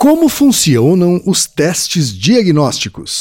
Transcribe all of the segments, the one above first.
Como funcionam os testes diagnósticos?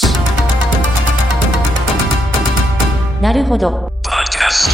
Podcast.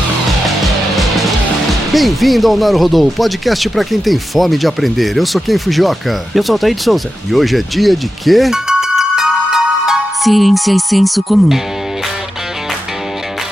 Bem-vindo ao Naruhodo podcast para quem tem fome de aprender. Eu sou Ken Fujioka. Eu sou o de Souza. E hoje é dia de quê? Ciência e senso comum.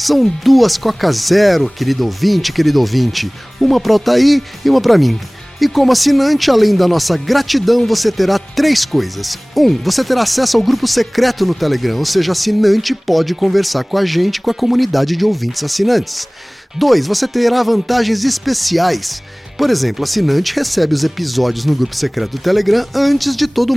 São duas Coca Zero, querido ouvinte, querido ouvinte. Uma para Altair e uma para mim. E como assinante, além da nossa gratidão, você terá três coisas. Um, você terá acesso ao grupo secreto no Telegram, ou seja, assinante pode conversar com a gente com a comunidade de ouvintes assinantes. Dois, você terá vantagens especiais. Por exemplo, assinante recebe os episódios no grupo secreto do Telegram antes de todo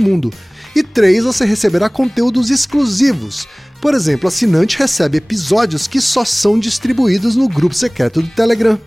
mundo. E três, você receberá conteúdos exclusivos. Por exemplo, assinante recebe episódios que só são distribuídos no grupo secreto do Telegram.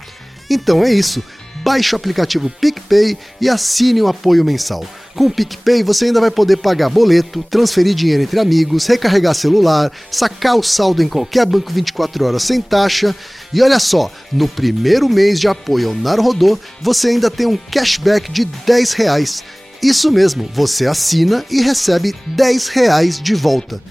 Então é isso. Baixe o aplicativo PicPay e assine o apoio mensal. Com o PicPay você ainda vai poder pagar boleto, transferir dinheiro entre amigos, recarregar celular, sacar o saldo em qualquer banco 24 horas sem taxa. E olha só, no primeiro mês de apoio ao Naruhodô, você ainda tem um cashback de 10 reais. Isso mesmo, você assina e recebe 10 reais de volta.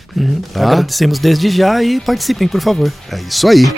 Tá? Agradecemos desde já e participem, por favor. É isso aí.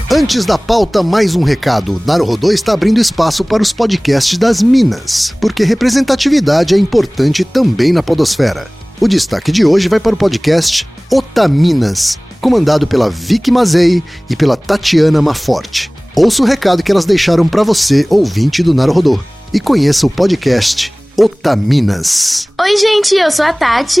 Antes da pauta, mais um recado. Naruhodô está abrindo espaço para os podcasts das Minas, porque representatividade é importante também na podosfera. O destaque de hoje vai para o podcast Otaminas, comandado pela Vicky Mazei e pela Tatiana Maforte. Ouça o recado que elas deixaram para você, ouvinte do Naruhodô, e conheça o podcast Otaminas. Oi, gente, eu sou a Tati.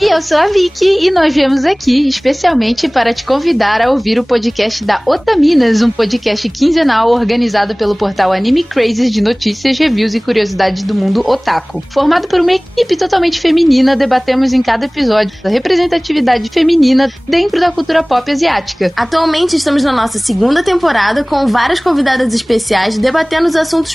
E eu sou a Vicky e nós viemos aqui especialmente para te convidar a ouvir o podcast da Otaminas, um podcast quinzenal organizado pelo portal Anime Crazes de notícias, reviews e curiosidades do mundo otaku. Formado por uma equipe totalmente feminina, debatemos em cada episódio a representatividade feminina dentro da cultura pop asiática. Atualmente estamos na nossa segunda temporada com várias convidadas especiais debatendo os assuntos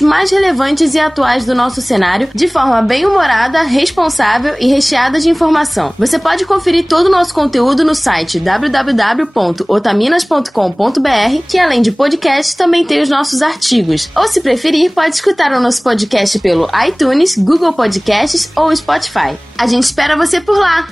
mais relevantes e atuais do nosso cenário de forma bem humorada, responsável e recheada de informação. Você pode conferir todo o nosso conteúdo no site www.otaminas.com.br, que além de podcast também tem os nossos artigos. Ou se preferir, pode escutar o nosso podcast pelo iTunes, Google Podcasts ou Spotify. A gente espera você por lá.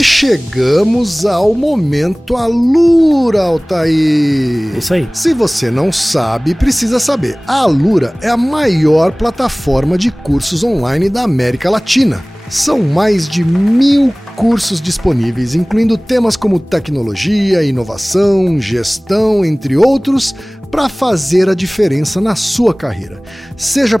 E chegamos ao momento Alura, Altair. Isso aí. Se você não sabe, precisa saber. A Alura é a maior plataforma de cursos online da América Latina. São mais de mil cursos disponíveis, incluindo temas como tecnologia, inovação, gestão, entre outros, para fazer a diferença na sua carreira. Seja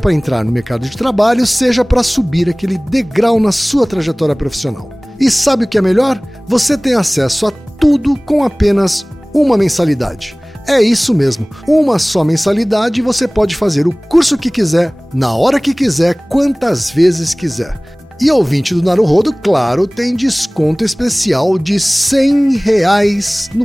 para entrar no mercado de trabalho, seja para subir aquele degrau na sua trajetória profissional. E sabe o que é melhor? Você tem acesso a tudo com apenas uma mensalidade. É isso mesmo, uma só mensalidade e você pode fazer o curso que quiser, na hora que quiser, quantas vezes quiser. E ouvinte do Naruhodo, claro, tem desconto especial de 100 reais no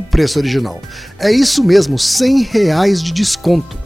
preço original. É isso mesmo, 100 reais de desconto.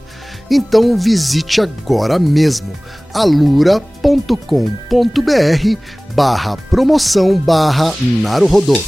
Então visite agora mesmo alura.com.br barra promoção barra Naruhodô.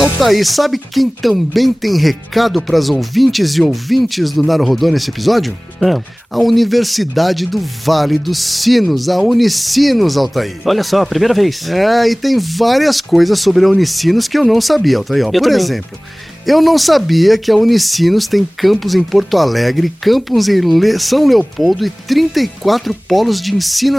Altair, sabe quem também tem recado para os ouvintes e ouvintes do Naruhodô nesse episódio? Ah, A Universidade do Vale dos Sinos, a Unicinos, Altair. olha só, primeira vez. É, e tem várias coisas sobre a Unicinos que eu não sabia, Altair. ó. Eu Por também. exemplo, eu não sabia que a Unicinos tem campus em Porto Alegre, campus em Le- São Leopoldo e 34 polos de ensino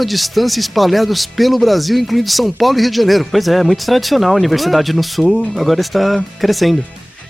à distância espalhados pelo Brasil, incluindo São Paulo e Rio de Janeiro. Pois é, muito tradicional. A Universidade no Sul agora está crescendo.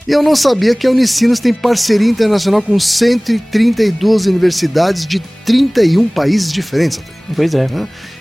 E eu não sabia que a Unicinos tem parceria internacional com 132 universidades de 31 países diferentes. Pois é.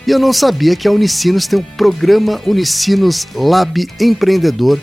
E eu não sabia que a Unicinos tem o programa Unicinos Lab Empreendedor,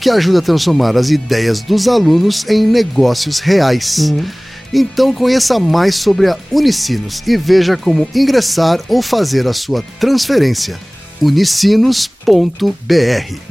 que ajuda a transformar as ideias dos alunos em negócios reais. Uhum. Então conheça mais sobre a Unicinos e veja como ingressar ou fazer a sua transferência. unicinos.br.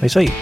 É isso aí.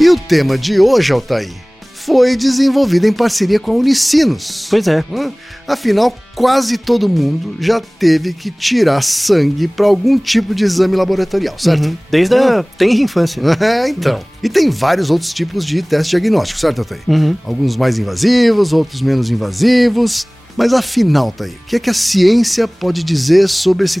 E o tema de hoje, Altair, foi desenvolvido em parceria com a Unicinos. Pois é. Hã? Afinal, quase todo mundo já teve que tirar sangue para algum tipo de exame laboratorial, certo? Uhum. Desde a tenra infância. É, então. E tem vários outros tipos de teste diagnóstico, certo, Altair? Uhum. Alguns mais invasivos, outros menos invasivos. Mas afinal, Altair, o que é que a ciência pode dizer sobre esse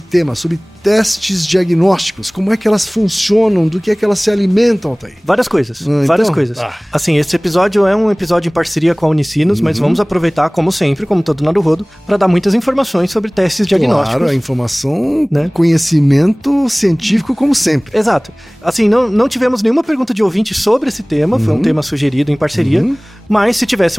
tema, sobre testes diagnósticos? Como é que elas funcionam? Do que é que elas se alimentam, Altair? Várias coisas, Ah, várias então? coisas. Ah. Assim, esse episódio é um episódio em parceria com a Unicinos, Uhum. mas vamos aproveitar, como sempre, como todo Naruhodo, para dar muitas informações sobre testes diagnósticos. Claro, a informação, Né? conhecimento científico como sempre. Exato. Assim, não, não tivemos nenhuma pergunta de ouvinte sobre esse tema, foi um tema sugerido em parceria, Uhum. mas se tivesse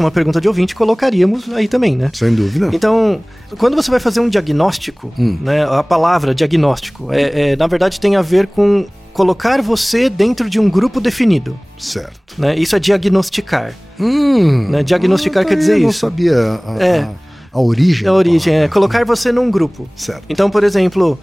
uma pergunta de ouvinte, colocaríamos aí também, né? Sem dúvida. Então, quando você vai fazer um diagnóstico, Hum. né, a palavra diagnóstico, é, é, na verdade tem a ver com colocar você dentro de um grupo definido. Certo. Né? Isso é diagnosticar. Hum, Né, diagnosticar quer dizer eu não isso. sabia a, É. a, a origem. A origem é colocar você num grupo. Certo. Então, por exemplo,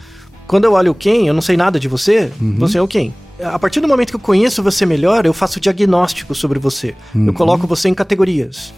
quando eu olho quem, eu não sei nada de você, Uhum. você é o quem. A partir do momento que eu conheço você melhor, eu faço diagnóstico sobre você. Uhum. Eu coloco você em categorias.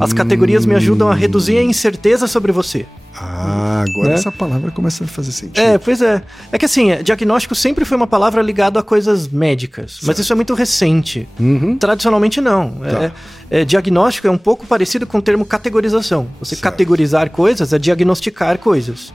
As categorias me ajudam a reduzir a incerteza sobre você. Ah, agora Né? essa palavra começa a fazer sentido. É, pois é. É que assim, é, diagnóstico sempre foi uma palavra ligada a coisas médicas, mas isso é muito recente. Uhum. Tradicionalmente não. É- Tá. é, diagnóstico é um pouco parecido com o termo categorização. Você Certo. categorizar coisas é diagnosticar coisas.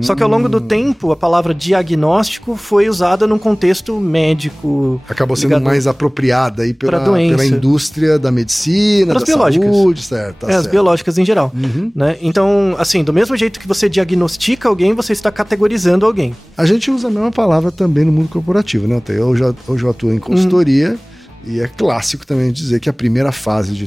Só que ao longo do tempo, a palavra diagnóstico foi usada num contexto médico. Acabou sendo mais apropriada aí pela, pela indústria da medicina, da biológicas. saúde, certo. tá é, as certo. biológicas em geral. Uhum. Né? Então, assim, do mesmo jeito que você diagnostica alguém, você está categorizando alguém. A gente usa a mesma palavra também no mundo corporativo, né? Eu já, eu já atuo em consultoria e é clássico também dizer que a primeira fase de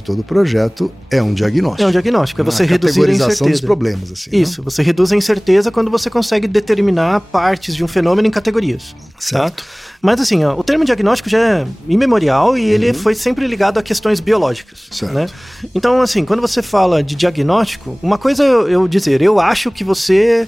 todo o projeto é um diagnóstico. É um diagnóstico, é você a reduzir a categorização dos incerteza. problemas, assim. né? Isso, você reduz a incerteza quando você consegue determinar partes de um fenômeno em categorias. Certo. Tá? Mas assim, ó, o termo diagnóstico já é imemorial e Uhum. ele foi sempre ligado a questões biológicas. Certo. Né? Então, assim, quando você fala de diagnóstico, uma coisa é eu, eu dizer, eu acho que você,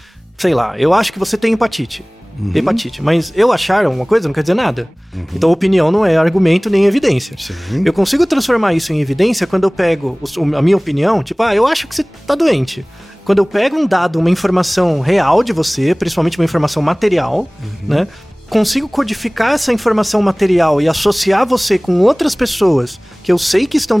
sei lá, eu acho que você tem hepatite. Uhum. Hepatite. Mas eu achar uma coisa não quer dizer nada. Então, opinião não é argumento nem evidência. Sim. Eu consigo transformar isso em evidência quando eu pego a minha opinião, tipo, ah, eu acho que você tá doente. Quando eu pego um dado, uma informação real de você, principalmente uma informação material, né? Consigo codificar essa informação material e associar você com outras pessoas que eu sei que estão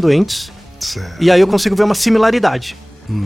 doentes, Certo. e aí eu consigo ver uma similaridade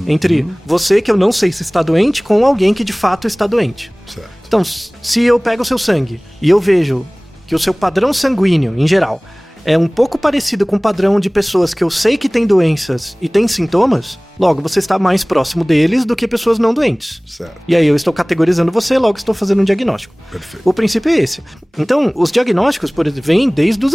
entre você, que eu não sei se está doente, com alguém que de fato está doente. certo. Então, se eu pego o seu sangue e eu vejo que o seu padrão sanguíneo, em geral, é um pouco parecido com o padrão de pessoas que eu sei que têm doenças e têm sintomas, logo você está mais próximo deles do que pessoas não doentes. Certo. E aí eu estou categorizando você, logo estou fazendo um diagnóstico. Perfeito. O princípio é esse. Então, os diagnósticos, por exemplo, vêm desde os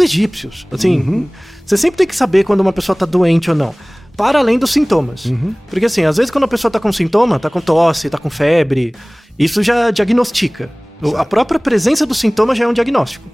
egípcios. Assim, você sempre tem que saber quando uma pessoa está doente ou não. Para além dos sintomas. Porque assim, às vezes quando a pessoa tá com sintoma, tá com tosse, tá com febre, isso já diagnostica. A própria presença do sintoma já é um diagnóstico.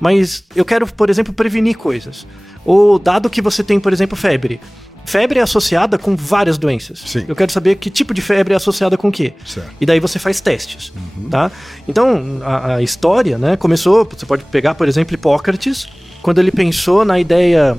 Mas eu quero, por exemplo, prevenir coisas. Ou dado que você tem, por exemplo, febre. Febre é associada com várias doenças. Sim. Eu quero saber que tipo de febre é associada com o quê. Certo. E daí você faz testes, tá? Então, a, a história, né, começou, você pode pegar, por exemplo, Hipócrates, quando ele pensou na ideia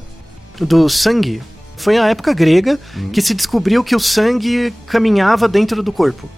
do sangue. Foi na época grega que se descobriu que o sangue caminhava dentro do corpo.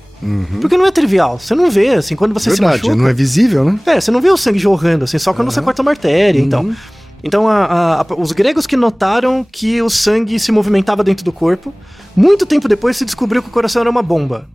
Porque não é trivial, você não vê, assim, quando você se Verdade, machuca... não é visível, né? É, você não vê o sangue jorrando, assim, só quando você corta uma artéria, então. Então, a- a- a- os gregos que notaram que o sangue se movimentava dentro do corpo, muito tempo depois se descobriu que o coração era uma bomba.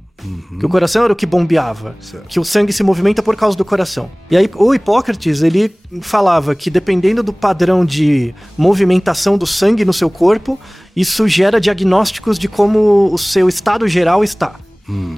Que o coração era o que bombeava. Certo. Que o sangue se movimenta por causa do coração. E aí, o Hipócrates, ele falava que dependendo do padrão de movimentação do sangue no seu corpo, isso gera diagnósticos de como o seu estado geral está.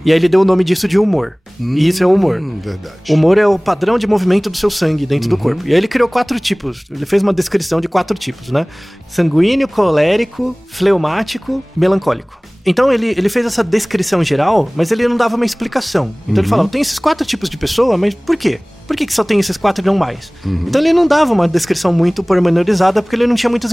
E aí ele deu o nome disso de humor. E isso é humor. Hum, verdade. O humor é o padrão de movimento do seu sangue dentro do corpo. E aí ele criou quatro tipos. Ele fez uma descrição de quatro tipos, né? Sanguíneo, colérico, fleumático, melancólico. Então ele, ele fez essa descrição geral, mas ele não dava uma explicação. Então ele falava, tem esses quatro tipos de pessoa, mas por quê? Por que, que só tem esses quatro e não mais? Então ele não dava uma descrição muito pormenorizada porque ele não tinha muitas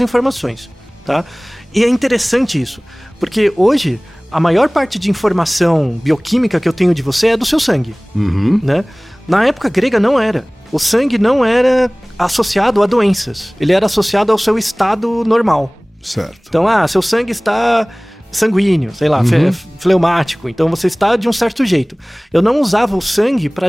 informações. Tá? E é interessante isso, porque hoje a maior parte de informação bioquímica que eu tenho de você é do seu sangue, Uhum. né? Na época grega não era. O sangue não era associado a doenças. Ele era associado ao seu estado normal. Certo. Então, ah, seu sangue está sanguíneo, sei lá, fe- fleumático. Então você está de um certo jeito. Eu não usava o sangue para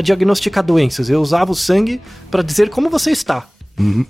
diagnosticar doenças. Eu usava o sangue para dizer como você está. Uhum.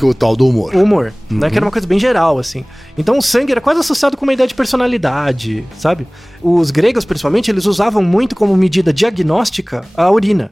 O, o tal do humor. O humor, né? Que era uma coisa bem geral, assim. Então o sangue era quase associado com uma ideia de personalidade, sabe? Os gregos, principalmente, eles usavam muito como medida diagnóstica a urina.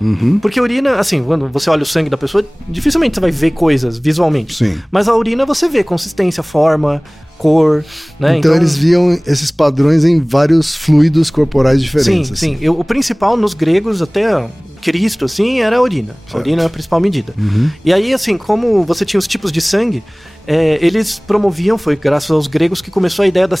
Uhum. Porque a urina, assim, quando você olha o sangue da pessoa, dificilmente você vai ver coisas visualmente. Sim. Mas a urina você vê consistência, forma, cor, né? Então, eles viam esses padrões em vários fluidos corporais Sim, diferentes. assim. sim. Eu- o principal nos gregos, até Cristo, assim, era a urina. A urina é a principal medida. Uhum. E aí, assim, como você tinha os tipos de sangue, é, eles promoviam, foi graças aos gregos que começou a ideia das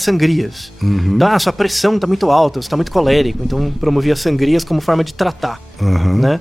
sangrias. Uhum. Então, ah, sua pressão tá muito alta, você tá muito colérico. Então, promovia sangrias como forma de tratar, Aham. né?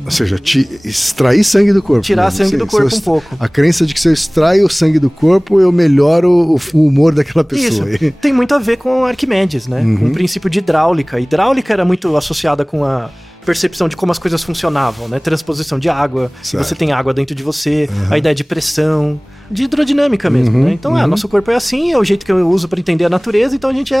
Ou seja, extrair sangue do corpo. Tirar mesmo. sangue do corpo eu- um pouco. A crença de que se eu extraio o sangue do corpo, eu melhoro o, o humor daquela pessoa. Isso. Tem muito a ver com Arquimedes, né? Uhum. Com o princípio de hidráulica. Hidráulica era muito associada com a percepção de como as coisas funcionavam, né? Transposição de água, se você tem água dentro de você, a ideia de pressão, de hidrodinâmica mesmo, Uhum, né? Então, ah, nosso corpo é assim, é o jeito que eu uso para entender a natureza, então a gente é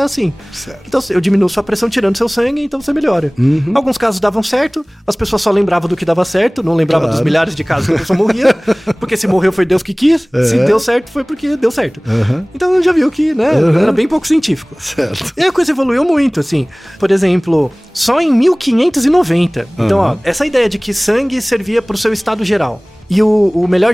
assim. Certo. Então eu diminuo sua pressão tirando seu sangue, então você melhora. Uhum. Alguns casos davam certo, as pessoas só lembravam do que dava certo, não lembravam Claro. dos milhares de casos que a pessoa morria, porque se morreu foi Deus que quis, se É. deu certo foi porque deu certo. Aham. Então já viu que, né, Uhum. era bem pouco científico. Certo. E a coisa evoluiu muito, assim. Por exemplo, só em 1590. Então, ó, essa ideia de que sangue servia para o seu estado geral. E o, o melhor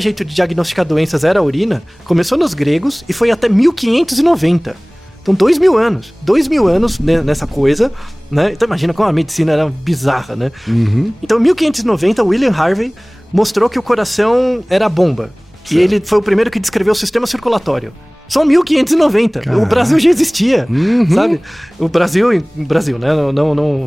jeito de diagnosticar doenças era a urina, começou nos gregos e foi até 1590. Então, dois mil anos. Dois mil anos nessa coisa, né? Então, imagina como a medicina era bizarra, né? Uhum. Então, em 1590, William Harvey mostrou que o coração era bomba. E Certo. ele foi o primeiro que descreveu o sistema circulatório. Só 1590. Caraca. O Brasil já existia, Uhum. sabe? O Brasil, o Brasil, né? Não, não,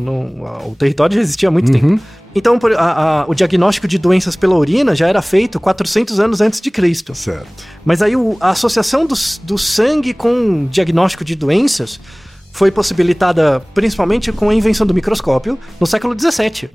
não, o território já existia há muito Uhum. tempo. Então, a- a- o diagnóstico de doenças pela urina já era feito 400 anos antes de Cristo. Certo. Mas aí o- a associação do, do sangue com diagnóstico de doenças foi possibilitada principalmente com a invenção do microscópio no século XVII.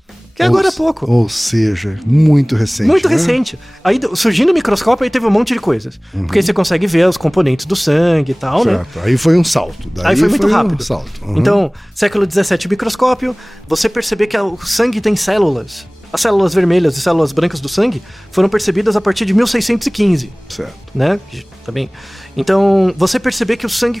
Que Ou agora é pouco. Ou seja, muito recente. Muito né? recente. Aí do- surgindo o microscópio, aí teve um monte de coisas. Porque aí você consegue ver os componentes do sangue e tal, né? Uhum. Certo. Aí foi um salto. Daí Aí foi muito um rápido. salto. Uhum. Então, século XVII, microscópio, você perceber que o sangue tem células. As células vermelhas e células brancas do sangue foram percebidas a partir de 1615 Certo. né? Também. Então, você perceber que o sangue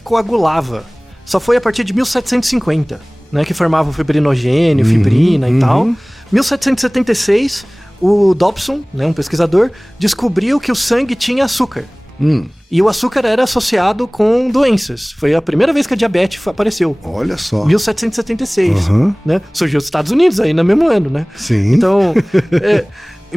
coagulava. Só foi a partir de 1750, né? Que formava o fibrinogênio, fibrina e tal. 1776, o Dobson, né, um pesquisador, descobriu que o sangue tinha açúcar. Hum, E o açúcar era associado com doenças. Foi a primeira vez que a diabetes apareceu. olha só. 1776, Aham. né? Surgiu os Estados Unidos aí no mesmo ano, né? Sim. Então, é, em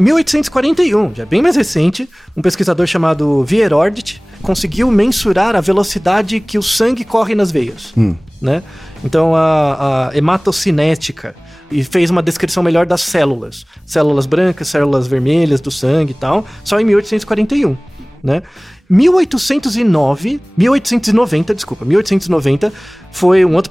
1841, já bem mais recente, um pesquisador chamado Vierordt conseguiu mensurar a velocidade que o sangue corre nas veias, Hum. né? Então, a, a hematocinética e fez uma descrição melhor das células, células brancas, células vermelhas do sangue e tal, só em 1841, né? 1809, 1890, desculpa, 1890, foi um outro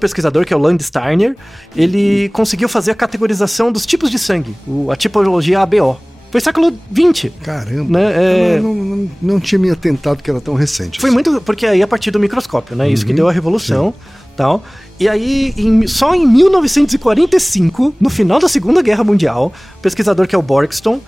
pesquisador que é o Landsteiner, ele conseguiu fazer a categorização dos tipos de sangue, a tipologia ABO. Foi século 20. Caramba. Né, é- Eu não, não, não tinha me atentado que era tão recente. Foi assim. muito porque aí a partir do microscópio, né? Isso que Uhum, deu a revolução, tal. E aí em- só em 1945, no final da Segunda Guerra Mundial, o pesquisador que é o Borgston,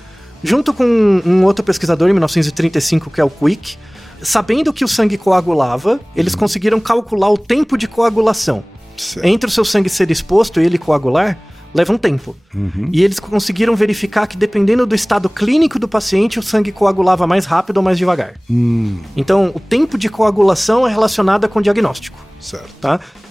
junto com um outro pesquisador em 1935 que é o Quick, sabendo que o sangue coagulava, eles conseguiram calcular o tempo de coagulação. Certo. Entre o seu sangue ser exposto e ele coagular, leva um tempo. Uhum. E eles conseguiram verificar que dependendo do estado clínico do paciente, o sangue coagulava mais rápido ou mais devagar. Hum, Então, o tempo de coagulação é relacionado com o diagnóstico, certo. tá?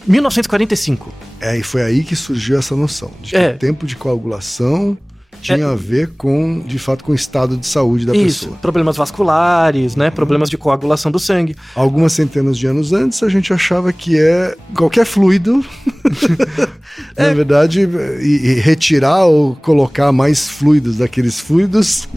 1945. É, e foi aí que surgiu essa noção de que É. o tempo de coagulação Tinha a ver com, de fato, com o estado de saúde da Isso, pessoa. problemas vasculares, né? Problemas de coagulação do sangue. Algumas centenas de anos antes, a gente achava que é qualquer fluido, É. na verdade, e, e retirar ou colocar mais fluidos daqueles fluidos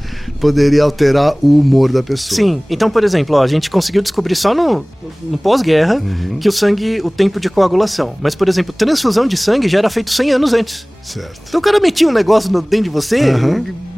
poderia alterar o humor da pessoa. Sim. Então, por exemplo, ó, a gente conseguiu descobrir só no, no pós-guerra Uhum. que o sangue, o tempo de coagulação. Mas, por exemplo, transfusão de sangue já era feito 100 anos antes. Certo. Então o cara metia um negócio no, dentro de você,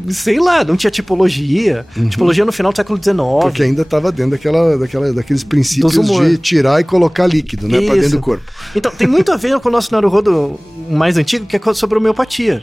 sei lá, não tinha tipologia. Tipologia no final do século XIX. Uhum. Porque ainda estava dentro daquela, daquela, daqueles princípios de tirar e colocar líquido, né, para dentro Isso. do corpo. Então, tem muito a ver com o nosso Naruhodo mais antigo, que é sobre homeopatia.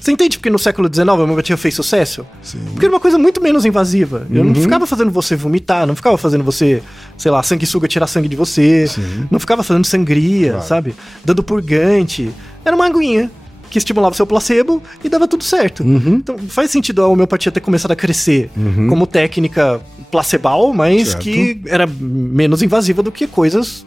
Você entende porque no século XIX a homeopatia fez sucesso? Sim. Porque era uma coisa muito menos invasiva. Eu Uhum. não ficava fazendo você vomitar, não ficava fazendo você, sei lá, sanguessuga tirar sangue de você, Sim. não ficava fazendo sangria, Claro. sabe? Dando purgante. Era uma aguinha que estimulava o seu placebo e dava tudo certo. Uhum. Então faz sentido a homeopatia ter começado a crescer como técnica placebal, mas Certo. que era menos invasiva do que coisas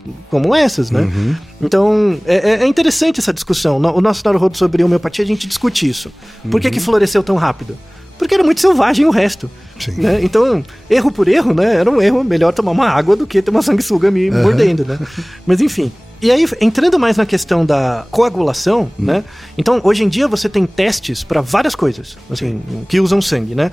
como essas, né? Uhum. Então, é, é- é interessante essa discussão. O nosso Naruhodo sobre homeopatia, a gente discute isso. Por que, que floresceu tão rápido? Porque era muito selvagem o resto. Né? Então, erro por erro, né? Era um erro melhor tomar uma água do que ter uma sanguessuga me mordendo, né? Mas enfim. E aí, entrando mais na questão da coagulação, né? Então, hoje em dia você tem testes para várias coisas, assim, que usam sangue, né?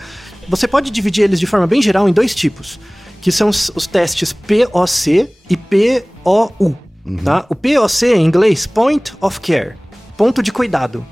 Você pode dividir eles de forma bem geral em dois tipos, que são os, testes POC e POU, tá? O POC em inglês, Point of Care, ponto de cuidado.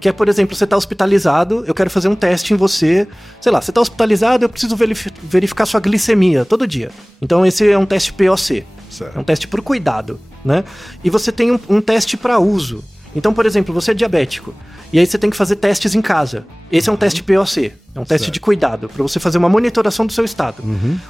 Que é, por exemplo, você está hospitalizado, eu quero fazer um teste em você. Sei lá, você está hospitalizado, eu preciso verif- verificar sua glicemia todo dia. Então, esse é um teste POC. Certo. É um teste por cuidado, né? E você tem um, um teste para uso. Então, por exemplo, você é diabético. E aí você tem que fazer testes em casa. Esse é um teste POC. É um teste Certo. de cuidado, para você fazer uma monitoração do seu estado.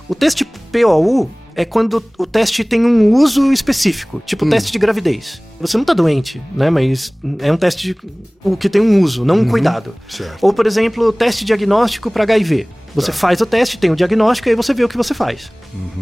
O teste POU é quando o teste tem um uso específico, tipo teste de gravidez. Você não tá doente, né? Mas é um teste o que tem um uso, não um cuidado. Certo. Ou, por exemplo, o teste diagnóstico para HIV. Você faz o teste, tem o diagnóstico, e aí você vê o que você faz.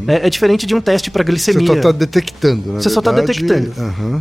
É, é diferente de um teste para Você glicemia. só está detectando, né? Você só tá detectando.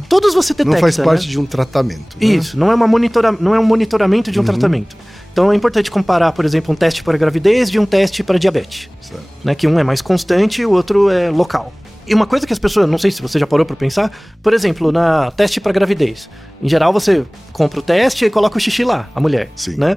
Todos você detecta. Não faz né? parte de um tratamento. né? Isso, não é, uma monitora... não é um monitoramento de um tratamento. Então é importante comparar, por exemplo, um teste para gravidez de um teste para diabetes. Certo. Né? Que um é mais constante e o outro é local. E uma coisa que as pessoas, não sei se você já parou para pensar, por exemplo, na teste para gravidez. Em geral, você compra o teste e coloca o xixi lá, a mulher. Sim. Né?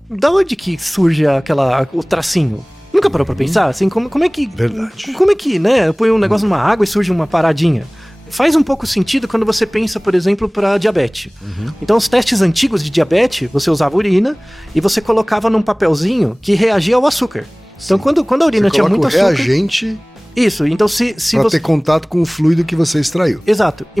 Da onde que surge aquela, o tracinho? Nunca parou pra pensar? Assim, como, como é que. Verdade. Como é que, né? Eu ponho um negócio numa água e surge uma paradinha. Faz um pouco sentido quando você pensa, por exemplo, para diabetes. Então, os testes antigos de diabetes, você usava urina e você colocava num papelzinho que reagia ao açúcar. Então, quando, quando a urina Você tinha muito açúcar. reagente Isso, então se, se para você. ter contato com o fluido que você extraiu. Exato. E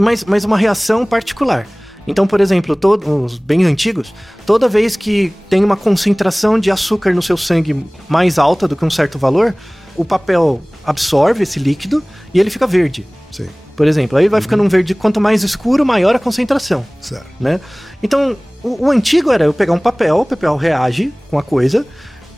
mais, mais uma reação particular. Então, por exemplo, todos os bem antigos, toda vez que tem uma concentração de açúcar no seu sangue mais alta do que um certo valor, o papel absorve esse líquido e ele fica verde. Sim, Por exemplo, aí vai ficando um verde, quanto mais escuro, maior a concentração, certo. né? Então, o, o antigo era eu pegar um papel, o papel reage com a coisa,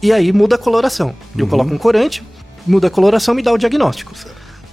e aí muda a coloração. Eu coloco um corante, muda a coloração e me dá o diagnóstico.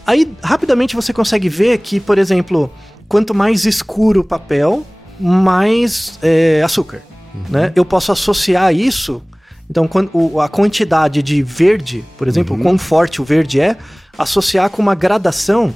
Aí, rapidamente você consegue ver que, por exemplo, quanto mais escuro o papel, mais é, açúcar. Né? Eu posso associar isso. Então, quando, o- a quantidade de verde, por exemplo, o quão forte o verde é, associar com uma gradação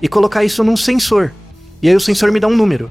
e colocar isso num sensor. E aí o sensor me dá um número.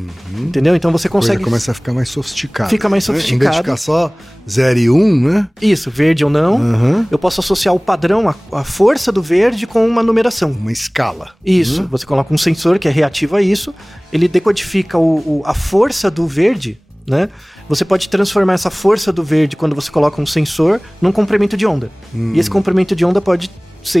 Entendeu? Então você consegue. começa a ficar mais sofisticada. Fica mais né? Em vez de sofisticado. ficar só 0 e 1, um, né? Isso, verde ou não. Aham. Eu posso associar o padrão, a, a força do verde com uma numeração. Uma escala. Isso, você coloca um sensor que é reativo a isso, ele decodifica o, o- a força do verde, né? Você pode transformar essa força do verde quando você coloca um sensor num comprimento de onda. E esse comprimento de onda pode ser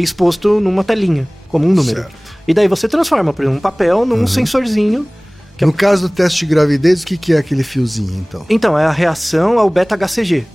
exposto numa telinha, como um número. Certo. E daí você transforma, por exemplo, um papel num sensorzinho. Que é- No caso do teste de gravidez, o que, que é aquele fiozinho, então? Então, é a reação ao beta-HCG.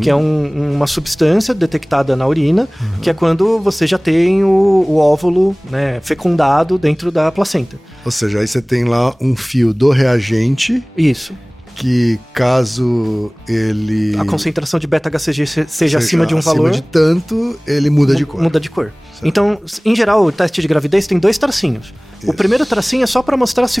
Que é um- uma substância detectada na urina, que é quando você já tem o, o óvulo né, fecundado dentro da placenta. Ou seja, aí você tem lá um fio do reagente Isso. Que caso ele a concentração de beta-HCG se- seja, acima de um acima valor, de tanto, ele muda de cor. muda de cor. Então, s- em geral, o teste de gravidez tem dois tracinhos. O Isso. primeiro tracinho é só para mostrar se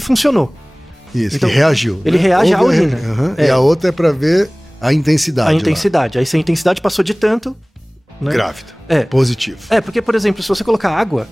funcionou. Isso, Então, que reagiu. ele né? reage à Houve a urina. re- Aham. É. E a outra é para ver a intensidade. a lá. intensidade. Aí se a intensidade passou de tanto. Né? Grávida. É. Positivo. É, porque, por exemplo, se você colocar água,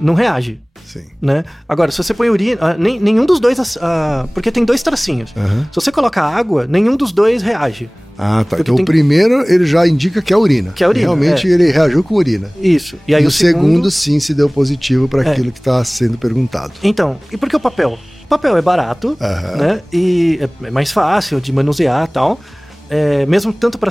não reage. Sim. Né? Agora, se você põe urina. ah, nem, nenhum dos dois. ah, porque tem dois tracinhos. Aham. Se você colocar água, nenhum dos dois reage. Ah, tá. Porque Então tem- o primeiro ele já indica que é urina. Que é urina, Realmente é. ele reagiu com urina. Isso. E E, aí o segundo, sim, se deu positivo para É. aquilo que está sendo perguntado. Então, e por que o papel? O papel é barato, Aham. né? E é mais fácil de manusear e tal. É, mesmo tanto para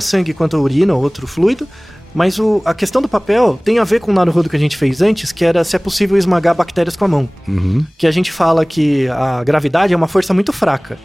sangue quanto urina ou outro fluido. Mas o- a questão do papel tem a ver com o Naruhodo que a gente fez antes, que era se é possível esmagar bactérias com a mão. Uhum. Que a gente fala que a gravidade é uma força muito fraca.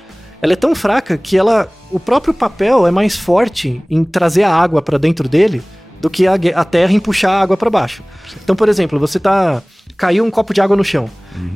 Ela é tão fraca que ela, o próprio papel é mais forte em trazer a água para dentro dele do que a, a terra em puxar a água para baixo. Então, por exemplo, você tá caiu um copo de água no chão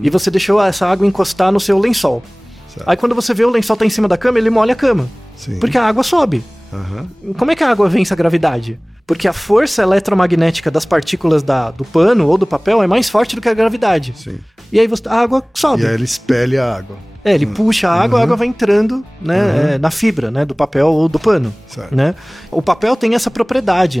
e você deixou essa água encostar no seu lençol. Certo. Aí quando você vê o lençol tá em cima da cama, ele molha a cama, Sim. porque a água sobe. Aham. Como é que a água vence a gravidade? Porque a força eletromagnética das partículas da- do pano ou do papel é mais forte do que a gravidade. Sim. E aí você- a água sobe. E aí ele espelha a água. É, ele puxa a água, a água vai entrando né, é, na fibra né, do papel ou do pano. Certo. Né? O papel tem essa propriedade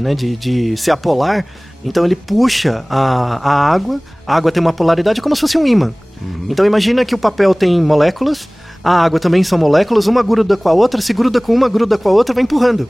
né, de, de ser apolar, então ele puxa a, a água, a água tem uma polaridade como se fosse um ímã. Então imagina que o papel tem moléculas, a água também são moléculas, uma gruda com a outra, se gruda com uma, gruda com a outra, vai empurrando.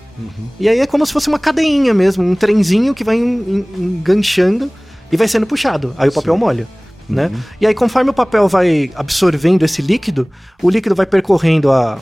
E aí é como se fosse uma cadeinha mesmo, um trenzinho que vai en- en- enganchando e vai sendo puxado. Aí o papel molha. Né? E aí, conforme o papel vai absorvendo esse líquido, o líquido vai percorrendo a-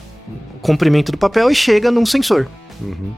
o comprimento do papel e chega num sensor.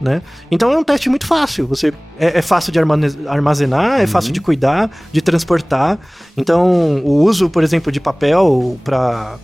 Né? Então é um teste muito fácil. Você é, é fácil de armazenar, é fácil de cuidar, de transportar. Então, o uso, por exemplo, de papel para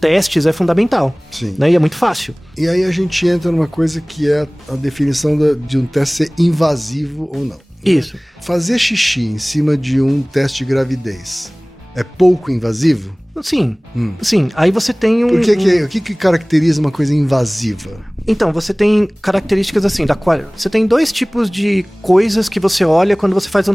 testes é fundamental. Sim. Né? E é muito fácil. E aí a gente entra numa coisa que é a definição de um teste ser invasivo ou não. Isso. Fazer xixi em cima de um teste de gravidez é pouco invasivo? Sim. Hum. Sim. Aí você tem um. Por que, um- que, o que, que caracteriza uma coisa invasiva? Então, você tem características assim, da qual. Você tem dois tipos de coisas que você olha quando você faz um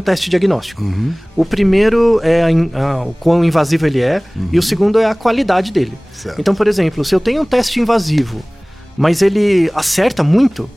teste diagnóstico. Uhum. O primeiro é a o quão invasivo ele é, e o segundo é a qualidade dele. Certo. Então, por exemplo, se eu tenho um teste invasivo, mas ele acerta muito,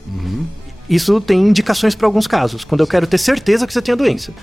isso tem indicações para alguns casos, quando eu quero ter certeza que você tem a doença.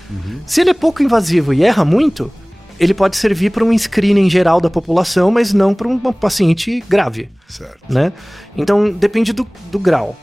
Se ele é pouco invasivo e erra muito, ele pode servir para um screening geral da população, mas não para um paciente grave Certo. né? Então depende do, do grau.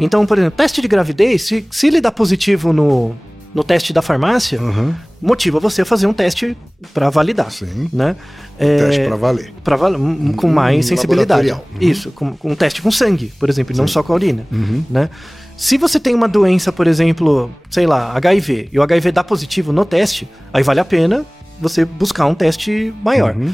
Então, por exemplo, teste de gravidez, se, se ele dá positivo no, no teste da farmácia, Uhum. motiva você a fazer um teste para validar, Sim. né? É, Teste pra valer. pra val- um- com mais um sensibilidade. Uhum. Isso, com, com um teste com sangue, por exemplo, e não só com a urina, Uhum. né? Se você tem uma doença, por exemplo, sei lá, HIV, e o HIV dá positivo no teste, aí vale a pena você buscar um teste maior. Uhum.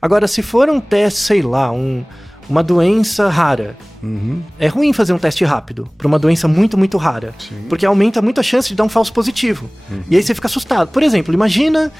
Agora, se for um teste, sei lá, um, uma doença rara, Uhum. é ruim fazer um teste rápido para uma doença muito, muito rara. Sim. Porque aumenta muito a chance de dar um falso positivo. E aí você fica assustado. Por exemplo, imagina.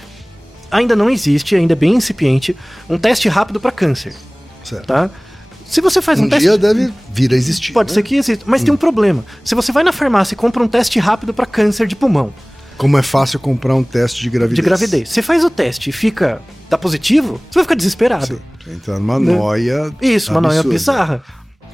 Ainda não existe, ainda é bem incipiente, um teste rápido para câncer, Certo. tá? Se você faz um, Um teste. dia deve vir a existir. Pode né? ser que exista. Mas tem um problema. Se você vai na farmácia e compra um teste rápido para câncer de pulmão, Como é fácil comprar um teste de gravidez. de gravidez, você faz o teste e fica. dá positivo, você vai ficar desesperado. Sim. Entra numa Né? noia. Isso, uma noia bizarra.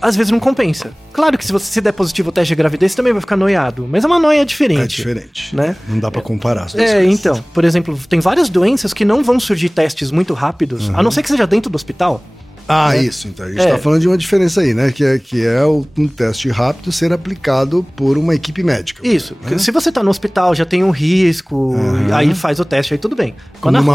Às vezes não compensa. Claro que se você se der positivo o teste de gravidez, você também vai ficar noiado. Mas é uma noia diferente. É diferente. Né? Não dá pra comparar as É, coisas. então. Por exemplo, tem várias doenças que não vão surgir testes muito rápidos, a não ser que seja dentro do hospital. Ah, né? isso. Então a gente É. tá falando de uma diferença aí, né? Que é, que é um teste rápido ser aplicado por uma equipe médica. Isso. Né? Se você tá no hospital, já tem um risco, Aham. aí faz o teste, aí tudo bem. Mas Como uma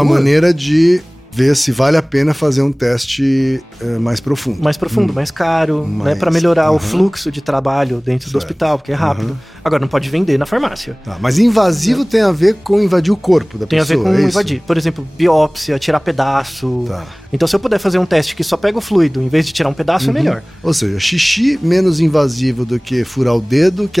rua, maneira de ver se vale a pena fazer um teste eh, mais profundo. mais profundo, mais caro, né, Hum. Mais- para melhorar o aham. fluxo de trabalho dentro do Certo. hospital, porque é rápido. Agora não pode vender na farmácia. Tá, mas invasivo tem a ver com invadir o corpo da Tem a ver pessoa. com é invadir. Por exemplo, biópsia, tirar pedaço. Tá. Então, se eu puder fazer um teste que só pega o fluido em vez de tirar um pedaço, é melhor. Ou seja, xixi menos invasivo do que furar o dedo, que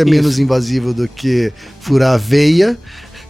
é Isso. menos invasivo do que furar a veia,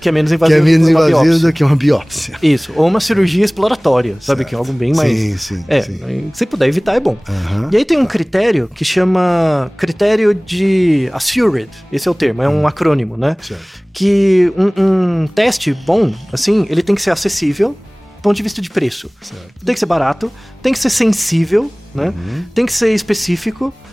Que é menos que invasivo é menos que invasivo biópsia. do que uma biópsia. Isso, ou uma cirurgia exploratória, sabe? Que é algo bem mais. Sim, sim, É, sim. se puder evitar é bom. Aham. E aí tem um critério que chama critério de Assured, esse é o termo, é um acrônimo, né? Certo. Que um, um teste bom, assim, ele tem que ser acessível, ponto de vista de preço. Certo. Tem que ser barato, tem que ser sensível, né? Tem que ser específico.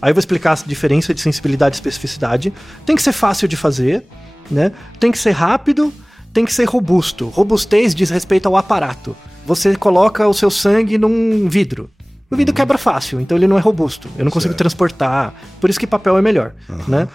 Aí eu vou explicar a diferença de sensibilidade e especificidade. Tem que ser fácil de fazer, né? Tem que ser rápido, tem que ser robusto. Robustez diz respeito ao aparato. Você coloca o seu sangue num vidro. O vidro quebra fácil, então ele não é robusto. Eu não consigo Certo. transportar. Por isso que papel é melhor, né?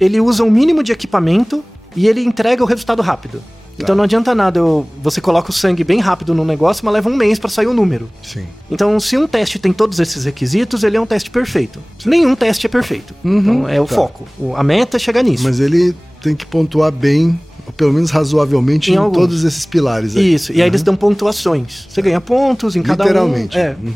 Ele usa um mínimo de equipamento e ele entrega o resultado rápido. Então não adianta nada eu, você coloca o sangue bem rápido no negócio, mas leva um mês para sair o número. Sim. Então, se um teste tem todos esses requisitos, ele é um teste perfeito. Nenhum teste é perfeito. então, é o tá. foco. O- a meta é chegar nisso. Mas ele tem que pontuar bem, ou pelo menos razoavelmente, Em em, todos esses pilares aí. Isso, e aí eles dão pontuações. Você ganha pontos em cada Literalmente. um. É. Uhum.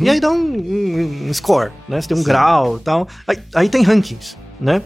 E aí dá um, um- um score, né? Você tem um grau e tal. Aí, aí tem rankings, né?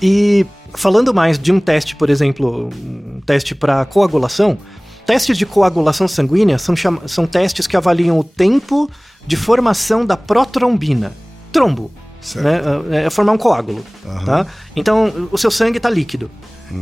E falando mais de um teste, por exemplo, um teste para coagulação, testes de coagulação sanguínea são, são testes que avaliam o tempo de formação da protrombina. Trombo. Né? É é formar um coágulo. Tá? Então, o seu sangue está líquido.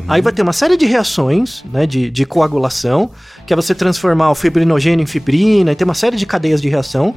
Aí vai ter uma série de reações né, de, de coagulação, que é você transformar o fibrinogênio em fibrina, e tem uma série de cadeias de reação.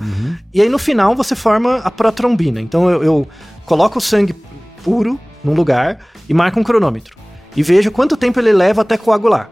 E aí no final você forma a protrombina. Então eu, eu coloco o sangue puro num lugar e marco um cronômetro. E vejo quanto tempo ele leva até coagular.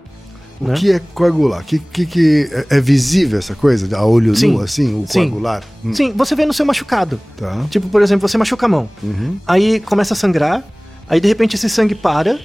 O né? que é coagular? Que, que, que é, é visível essa coisa? A olho Sim. nu, assim, o Sim. coagular? Hum, Sim, você vê no seu machucado. Tá. Tipo, por exemplo, você machuca a mão. Uhum. Aí começa a sangrar, aí de repente esse sangue para,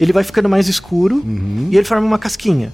ele vai ficando mais escuro Uhum. e ele forma uma casquinha.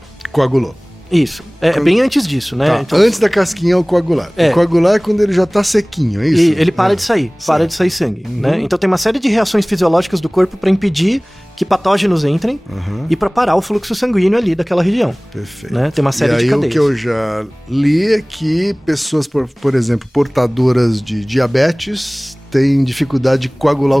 Coagulou. Isso. É Quando- bem antes disso, né? Tá, Então, Antes da casquinha é o coagular. É. O coagular é quando ele já tá sequinho, é isso? e ele para É. de sair, Certo. para de sair sangue, Uhum. né? Então tem uma série de reações fisiológicas do corpo para impedir que patógenos entrem Aham. e para parar o fluxo sanguíneo ali daquela região, Perfeito. né? Tem uma série e aí de cadeias. o que eu já li é que pessoas, por, por exemplo, portadoras de diabetes têm dificuldade de coagular o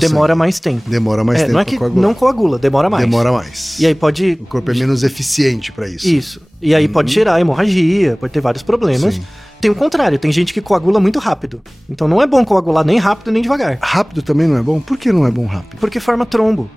Demora sangue. mais tempo. Demora mais É, tempo não é que coagular. não coagula, demora mais. Demora mais. E aí pode O corpo é menos eficiente para isso. Isso. E aí pode gerar hemorragia, pode ter vários problemas. Sim. Tem o contrário, tem gente que coagula muito rápido. Então não é bom coagular nem rápido nem devagar. Rápido também não é bom? Por que não é bom rápido? Porque forma trombo.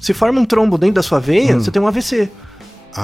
Se forma um trombo dentro da sua veia, você tem um AVC.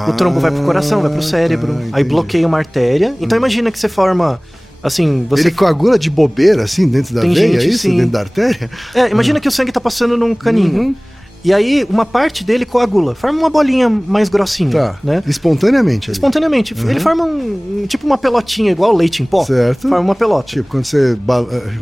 o trombo vai pro coração, vai pro Ah, cérebro. tá, aí bloqueia uma artéria. Então imagina que você forma. Assim, você. Ele coagula de bobeira, assim, dentro da Tem veia, gente, é isso? sim. Dentro da artéria? É, imagina que o sangue tá passando num caninho. Uhum. E aí, uma parte dele coagula. Forma uma bolinha mais grossinha, Tá. né? Espontaneamente ali. Espontaneamente. Ele forma um, tipo uma pelotinha, igual leite em pó. Certo. Forma uma pelota. Tipo, quando você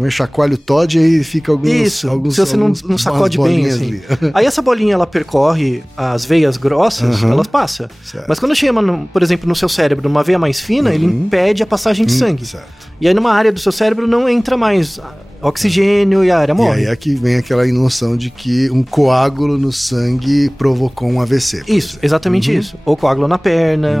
eh, chacoalha o Todd, aí fica alguns. Isso, alguns, se você não, não sacode bem, assim. Aí essa bolinha, ela percorre as veias grossas, Aham. elas passam. Certo. Mas quando chega, no- por exemplo, no seu cérebro, numa veia mais fina, ele impede a passagem de sangue. Uhum. certo. E aí numa área do seu cérebro não entra mais oxigênio e a área E morre. aí é que vem aquela noção de que um coágulo no sangue provocou um AVC. Isso, exemplo. exatamente isso. Ou coágulo na perna,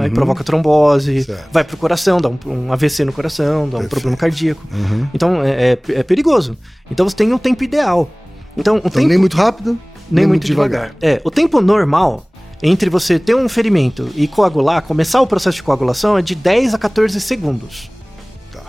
aí provoca trombose, Uhum. Certo. vai pro coração, dá um, um AVC no coração, dá um Perfeito. problema cardíaco. Uhum. Então é, é- é perigoso. Então você tem um tempo ideal. Então o Então, tempo nem muito rápido, nem muito devagar. É, o tempo normal entre você ter um ferimento e coagular, começar o processo de coagulação é de 10 a 14 segundos.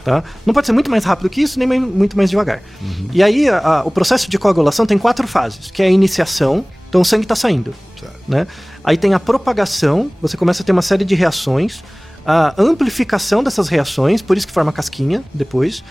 Tá. Não pode ser muito mais rápido que isso, nem muito mais devagar. Uhum. E aí, a- a- o processo de coagulação tem quatro fases, que é a iniciação, então o sangue está saindo. Certo. Né? Aí tem a propagação, você começa a ter uma série de reações, a amplificação dessas reações, por isso que forma casquinha depois,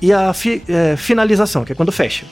e a fi- é, finalização, que é quando fecha.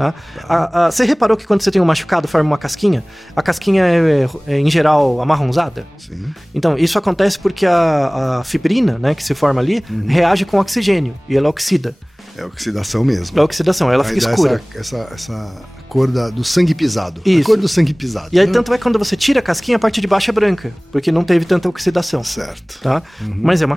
Tá? A- a- você reparou que quando você tem um machucado forma uma casquinha? A casquinha é, é, em geral amarronzada? Sim. Então, isso acontece porque a, a fibrina, né, que se forma ali, Uhum. reage com oxigênio e ela oxida. É oxidação mesmo. É oxidação, ela Aí fica escura. Essa, essa, essa cor da- do sangue pisado. A Isso. cor do sangue pisado. E aí, né? tanto é que quando você tira a casquinha, a parte de baixo é branca, porque não teve tanta oxidação. Certo. Tá? Mas é uma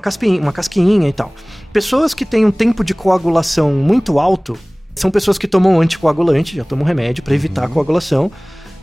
casquinha, uma casquinha e tal. Pessoas que têm um tempo de coagulação muito alto são pessoas que tomam anticoagulante, já tomam remédio para evitar a coagulação.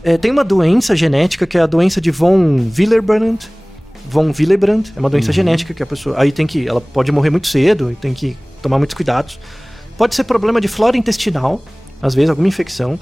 É, tem uma doença genética que é a doença de von Willebrand. Von Willebrand é uma doença genética que a pessoa aí tem que, ela pode morrer muito cedo e tem que tomar muitos cuidados. Pode ser problema de flora intestinal, às vezes alguma infecção,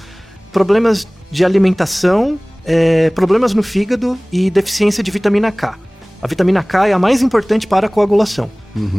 problemas de alimentação, é, problemas no fígado e deficiência de vitamina K. A vitamina K é a mais importante para a coagulação.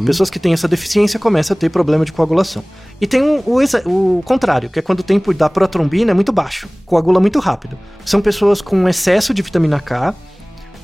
Pessoas que têm essa deficiência começam a ter problema de coagulação. E tem um- o, o contrário, que é quando o tempo da protrombina é muito baixo, coagula muito rápido. São pessoas com excesso de vitamina K,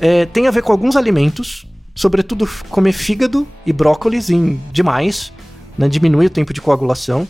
é, tem a ver com alguns alimentos. sobretudo comer fígado e brócolis em demais, né? Diminui o tempo de coagulação.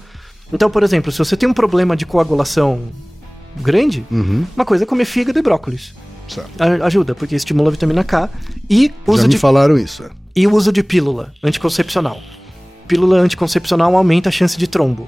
Então, por exemplo, se você tem um problema de coagulação grande, Uhum, uma coisa é comer fígado e brócolis. A- Ajuda, porque estimula a vitamina K e Já uso me de falaram isso. é. e o uso de pílula anticoncepcional. Pílula anticoncepcional aumenta a chance de trombo.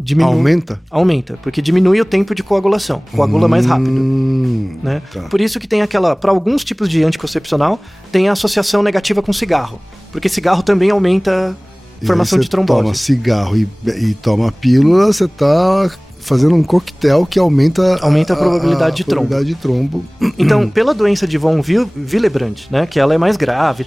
Diminui, Aumenta? Aumenta, porque diminui o tempo de coagulação. Coagula mais rápido. Hum, Né? tá. Por isso que tem aquela. Para alguns tipos de anticoncepcional, tem a associação negativa com cigarro. Porque cigarro também aumenta a formação de você trombose. toma cigarro e, e toma pílula, você tá fazendo um coquetel que aumenta, Aumenta a probabilidade de trombo. probabilidade de trombo. Então, pela doença de von Wil- Willebrand, né, que ela é mais grave e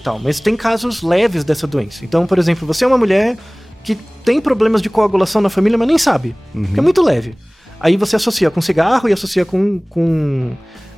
tal, mas tem casos leves dessa doença. Então, por exemplo, você é uma mulher que tem problemas de coagulação na família, mas nem sabe, que é muito leve. Aí você associa com cigarro e associa com, com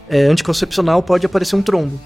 é, anticoncepcional, pode aparecer um trombo,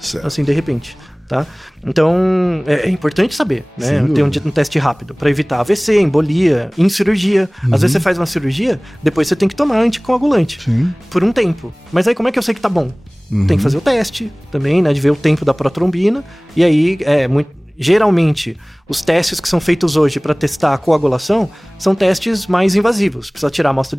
Certo. assim, de repente. Tá? Então, é, é importante saber, né? Ter um, um teste rápido para evitar AVC, embolia, em cirurgia. Uhum. Às vezes você faz uma cirurgia, depois você tem que tomar anticoagulante Sim. por um tempo. Mas aí como é que eu sei que tá bom? Uhum. Tem que fazer o teste também, né? De ver o tempo da protrombina. E aí, é muito. Geralmente, os testes que são feitos hoje para testar a coagulação são testes mais invasivos. Precisa tirar amostra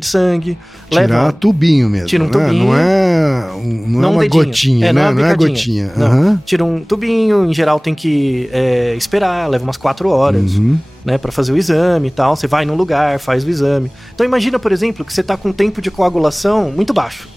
de sangue, Tirar leva. tubinho mesmo. Tira um né? tubinho. Não é, um- não é um uma dedinho. gotinha, É, né? Não é picadinha. gotinha. Não. Aham. Tira um tubinho, em geral tem que é, esperar, leva umas quatro horas, Uhum. né, para fazer o exame e tal. Você vai num lugar, faz o exame. Então imagina, por exemplo, que você tá com um tempo de coagulação muito baixo.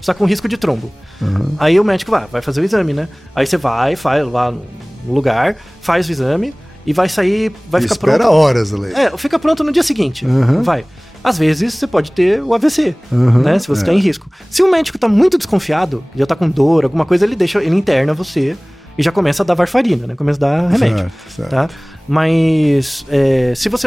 Você tá com risco de trombo. Uhum. Aí o médico vai, vai fazer o exame, né? Aí você vai, faz lá no lugar, faz o exame e vai sair, vai E ficar espera pronto. horas, Ale. É, fica pronto no dia seguinte. Uhum. Vai. Às vezes você pode ter o AVC, Uhum, né? Se você é. tá em risco. Se o médico tá muito desconfiado, já tá com dor, alguma coisa, ele deixa, ele interna você e já começa a dar varfarina, né? Começa a dar remédio, Certo, certo. tá? Mas é, se você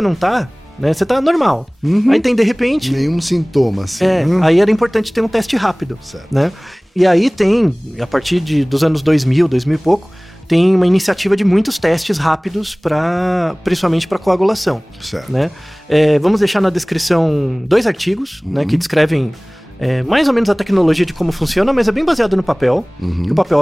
não tá, né? Você tá normal. Uhum. Aí tem de repente, Nenhum sintoma, assim. é, né? aí era importante ter um teste rápido, Certo. né? E aí tem, a partir de, dos anos 2000, 2000 e pouco, tem uma iniciativa de muitos testes rápidos para, principalmente para coagulação, Certo. né? É, vamos deixar na descrição dois artigos, né, que descrevem é, mais ou menos a tecnologia de como funciona, mas é bem baseado no papel. Uhum. O papel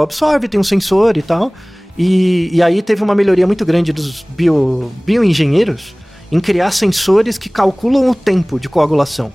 absorve, tem um sensor e tal. E, e aí teve uma melhoria muito grande dos bio, bioengenheiros em criar sensores que calculam o tempo de coagulação.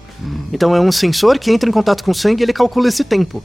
Então é um sensor que entra em contato com o sangue e ele calcula esse tempo.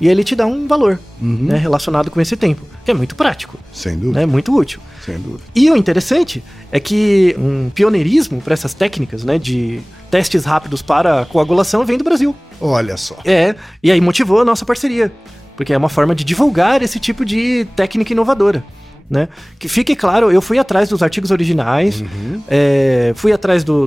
E ele te dá um valor Uhum. né, relacionado com esse tempo, que é muito prático, Sem dúvida. né, muito útil. Sem dúvida. E o interessante é que um pioneirismo para essas técnicas né, de testes rápidos para coagulação vem do Brasil. Olha só. É, e aí motivou a nossa parceria, porque é uma forma de divulgar esse tipo de técnica inovadora. Né? Que fique claro, eu fui atrás dos artigos originais, Uhum. é, fui atrás do,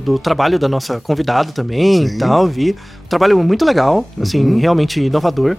do trabalho da nossa convidada também Sim. e tal, vi. Um trabalho muito legal, assim, Uhum. realmente inovador.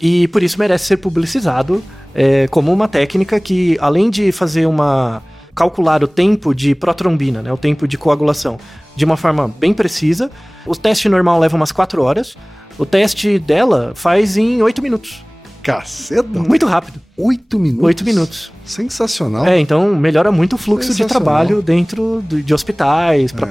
E por isso merece ser publicizado é, como uma técnica que, além de fazer uma. calcular o tempo de protrombina, né, o tempo de coagulação, de uma forma bem precisa, o teste normal leva umas 4 horas, o teste dela faz em 8 minutos. Caceta. Muito rápido. Oito minutos. 8 minutos. Sensacional. É, então melhora muito o fluxo de trabalho dentro de hospitais, para É.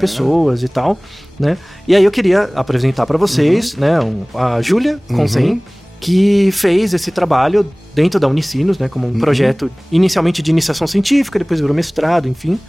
pessoas e tal, né? E aí eu queria apresentar para vocês, né, um- a Júlia Conzen, Uhum. Que fez esse trabalho dentro da Unicinos, né, como um Uhum. projeto inicialmente de iniciação científica, depois virou mestrado, enfim.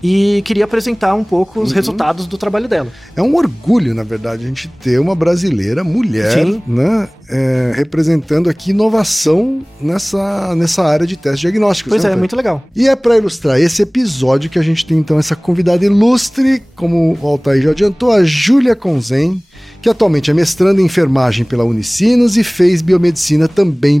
E queria apresentar um pouco os Uhum. resultados do trabalho dela. É um orgulho, na verdade, a gente ter uma brasileira, mulher, Sim. né, é, representando aqui inovação nessa, nessa área de testes diagnósticos. Pois né, é, Fred? muito legal. E é para ilustrar esse episódio que a gente tem então essa convidada ilustre, como o Altair já adiantou, a Júlia Conzen, que atualmente é mestranda em enfermagem pela Unicinos e fez biomedicina também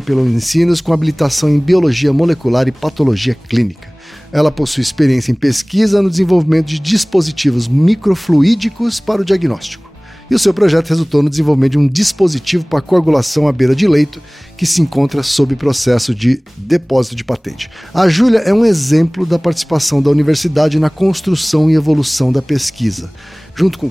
pela Unicinos com habilitação em biologia molecular e patologia clínica. Ela possui experiência em pesquisa no desenvolvimento de dispositivos microfluídicos para o diagnóstico. E o seu projeto resultou no desenvolvimento de um dispositivo para coagulação à beira de leito que se encontra sob processo de depósito de patente. A Júlia é um exemplo da participação da universidade na construção e evolução da pesquisa, junto com o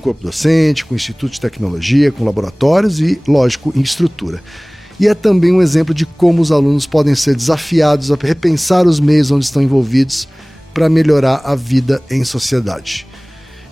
corpo docente, com o Instituto de Tecnologia, com laboratórios e, lógico, em estrutura. E é também um exemplo de como os alunos podem ser desafiados a repensar os meios onde estão envolvidos para melhorar a vida em sociedade.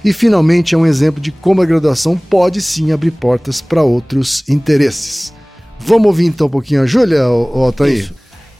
E finalmente é um exemplo de como a graduação pode sim abrir portas para outros interesses. Vamos ouvir então um pouquinho a Júlia, Altair?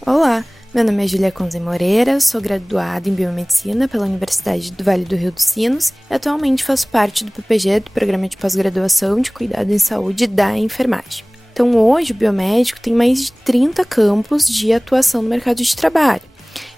Olá, Meu nome é Julia Conze Moreira, sou graduada em Biomedicina pela Universidade do Vale do Rio dos Sinos e atualmente faço parte do PPG, do Programa de Pós-Graduação de Cuidado em Saúde da Enfermagem. Então, hoje, o biomédico tem mais de 30 campos de atuação no mercado de trabalho.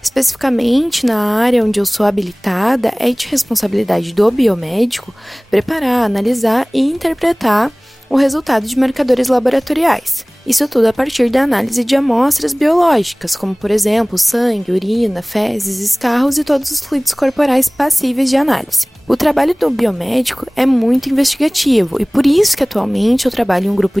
Especificamente na área onde eu sou habilitada, é de responsabilidade do biomédico preparar, analisar e interpretar o resultado de marcadores laboratoriais. Isso tudo a partir da análise de amostras biológicas, como por exemplo sangue, urina, fezes, escarros e todos os fluidos corporais passíveis de análise. O trabalho do biomédico é muito investigativo e por isso que atualmente eu trabalho em um grupo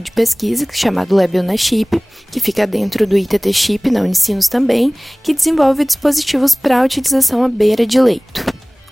de pesquisa chamado Label na Chip, que fica dentro do ITT Chip na Unicinos também, que desenvolve dispositivos para utilização à beira de leito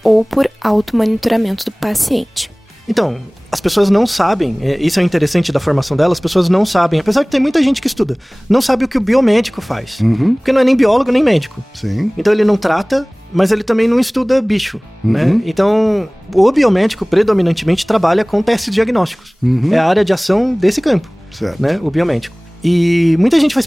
ou por automonitoramento do paciente. Então, as pessoas não sabem, é, isso é interessante da formação dela, as pessoas não sabem, apesar de ter muita gente que estuda, não sabe o que o biomédico faz. Uhum. Porque não é nem biólogo nem médico. Sim. Então ele não trata, mas ele também não estuda bicho, né? Uhum. Então, o biomédico predominantemente trabalha com testes diagnósticos. Uhum. É a área de ação desse campo, Certo. né? O biomédico. E muita gente faz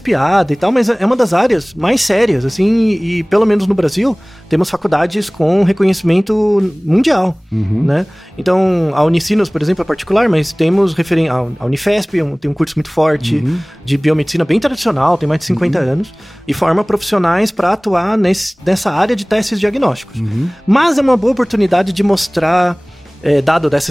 piada e tal, mas é uma das áreas mais sérias, assim, e, e pelo menos no Brasil, temos faculdades com reconhecimento mundial, Uhum. né? Então, a Unicinos, por exemplo, é particular, mas temos referen a Unifesp, um- tem um curso muito forte Uhum. de biomedicina bem tradicional, tem mais de 50 anos, e forma profissionais para atuar nesse- nessa área de testes diagnósticos. Uhum. Mas é uma boa oportunidade de mostrar, é, dado dessa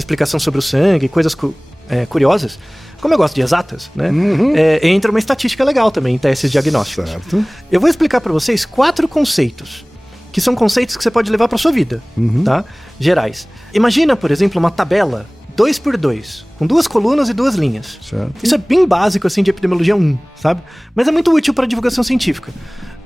explicação sobre o sangue, coisas cu- é, curiosas, como eu gosto de exatas, né? Uhum. É, entra uma estatística legal também em testes diagnósticos. Certo. Eu vou explicar para vocês quatro conceitos, que são conceitos que você pode levar para sua vida, Uhum. tá? Gerais. Imagina, por exemplo, uma tabela 2 por 2 com duas colunas e duas linhas. Certo. Isso é bem básico, assim, de epidemiologia 1, sabe? Mas é muito útil para divulgação científica.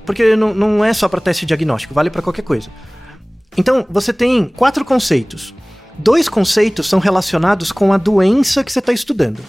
Porque não, não é só para teste diagnóstico, vale para qualquer coisa. Então, você tem quatro conceitos. Dois conceitos são relacionados com a doença que você está estudando.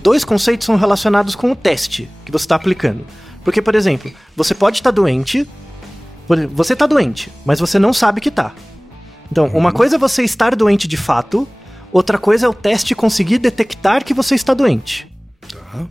Dois conceitos são relacionados com o teste que você está aplicando. Porque, por exemplo, você pode estar doente, por- você está doente, mas você não sabe que está. Então, uma coisa é você estar doente de fato, outra coisa é o teste conseguir detectar que você está doente.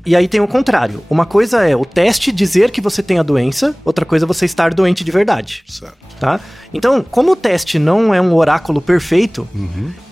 E aí tem o contrário. Uma coisa é o teste dizer que você tem a doença, outra coisa é você estar doente de verdade. Certo. Tá? Então, como o teste não é um oráculo perfeito,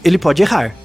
ele pode errar.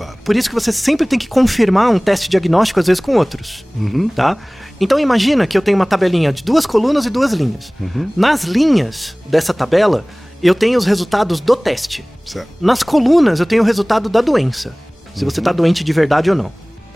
Claro. Por isso que você sempre tem que confirmar um teste diagnóstico, às vezes, com outros. Tá? Então imagina que eu tenho uma tabelinha de duas colunas e duas linhas. Nas linhas dessa tabela, eu tenho os resultados do teste. Certo. Nas colunas, eu tenho o resultado da doença. Se você está doente de verdade ou não.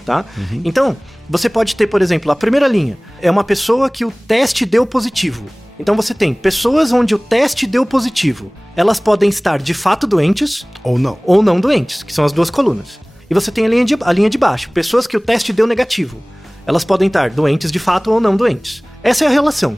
Tá? Então, você pode ter, por exemplo, a primeira linha é uma pessoa que o teste deu positivo. Então você tem pessoas onde o teste deu positivo. Elas podem estar de fato doentes Ou não. ou não doentes, que são as duas colunas. E você tem a linha de, a linha de baixo, pessoas que o teste deu negativo. Elas podem estar doentes de fato ou não doentes. Essa é a relação.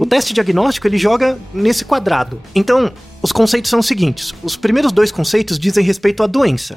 O teste diagnóstico ele joga nesse quadrado. Então, os conceitos são os seguintes: os primeiros dois conceitos dizem respeito à doença,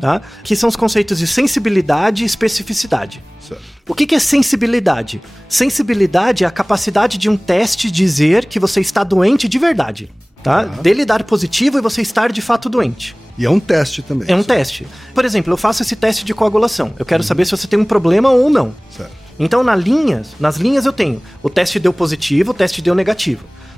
tá? Que são os conceitos de sensibilidade e especificidade. Certo. O que, que é sensibilidade? Sensibilidade é a capacidade de um teste dizer que você está doente de verdade. Tá? Dele dar positivo e você estar de fato doente. E é um teste também. É um certo? teste. Por exemplo, eu faço esse teste de coagulação. Eu quero saber se você tem um problema ou não. Certo. Então, na linhas, nas linhas eu tenho o teste deu positivo, o teste deu negativo.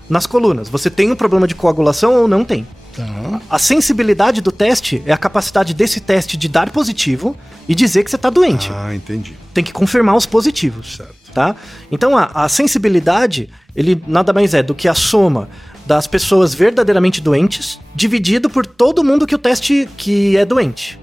Nas colunas, você tem um problema de coagulação ou não tem. Tá. A sensibilidade do teste é a capacidade desse teste de dar positivo e dizer que você está doente Ah, entendi. tem que confirmar os positivos. Certo. Tá? Então a, a sensibilidade, ele nada mais é do que a soma das pessoas verdadeiramente doentes dividido por todo mundo que o teste que é doente.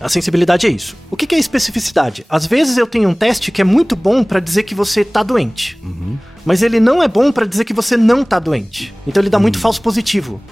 A sensibilidade é isso. O que, é especificidade? Às vezes eu tenho um teste que é muito bom para dizer que você tá doente. Mas ele não é bom para dizer que você não tá doente. Então ele dá muito falso positivo.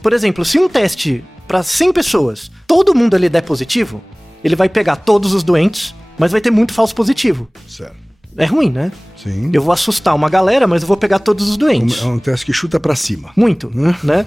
Por exemplo, se um teste para 100 pessoas, todo mundo ali der positivo, ele vai pegar todos os doentes, mas vai ter muito falso positivo. Certo. É ruim, né? Sim. Eu vou assustar uma galera, mas eu vou pegar todos os doentes. É um teste que chuta pra cima. Muito, né?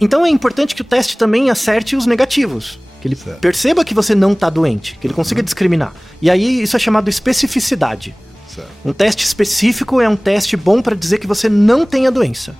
Então é importante que o teste também acerte os negativos. Que ele Certo. perceba que você não tá doente, que ele consiga discriminar. E aí isso é chamado especificidade. Certo. Um teste específico é um teste bom para dizer que você não tem a doença.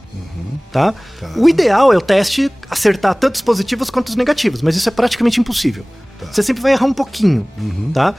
Tá? Tá. O ideal é o teste acertar tanto os positivos quanto os negativos, mas isso é praticamente impossível. Você sempre vai errar um pouquinho, tá?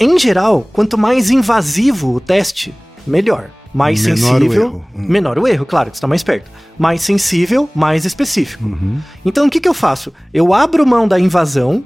Em geral, quanto mais invasivo o teste, melhor. mais Menor o sensível. erro. Hum. Menor o erro, claro, que você está mais perto. Mais sensível, mais específico. Uhum. Então o que, que eu faço? Eu abro mão da invasão,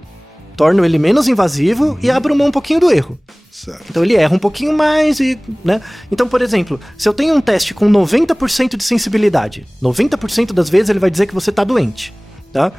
torno ele menos invasivo Uhum. e abro mão um pouquinho do erro. Certo. Então ele erra um pouquinho mais e, né? Então, por exemplo, se eu tenho um teste com 90% de sensibilidade, 90% das vezes ele vai dizer que você tá doente, tá?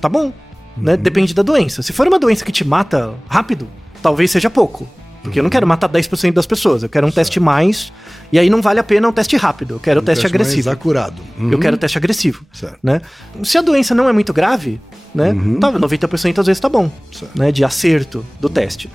Tá bom, né? Depende da doença. Se for uma doença que te mata rápido, talvez seja pouco. Porque eu não quero matar 10% das pessoas, eu quero um teste mais, e aí não vale a pena um teste rápido, eu quero o teste, mais agressivo. acurado. Uhum. Eu quero teste agressivo, Certo. né? Se a doença não é muito grave, né? Tá, 90% às vezes tá bom, Certo. né? De acerto do teste.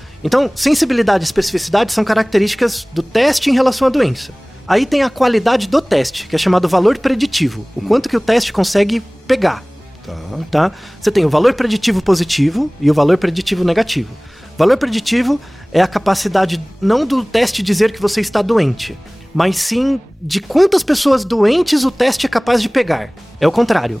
Então, sensibilidade e especificidade são características do teste em relação à doença. Aí tem a qualidade do teste, que é chamado valor preditivo. O quanto que o teste consegue pegar, Tá. tá? Você tem o valor preditivo positivo e o valor preditivo negativo. Valor preditivo é a capacidade não do teste dizer que você está doente, mas sim de quantas pessoas doentes o teste é capaz de pegar. É o contrário.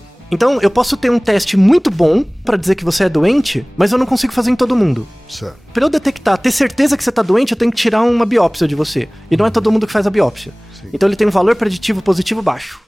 Então, eu posso ter um teste muito bom para dizer que você é doente, mas eu não consigo fazer em todo mundo. Certo. Pra eu detectar, ter certeza que você tá doente, eu tenho que tirar uma biópsia de você. E não é todo mundo que faz a biópsia. Sim. Então ele tem um valor preditivo positivo baixo.